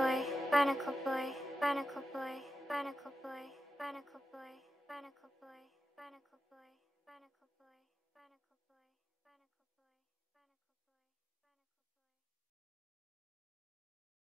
boy, barnacle boy, barnacle boy, barnacle boy, barnacle boy, barnacle boy.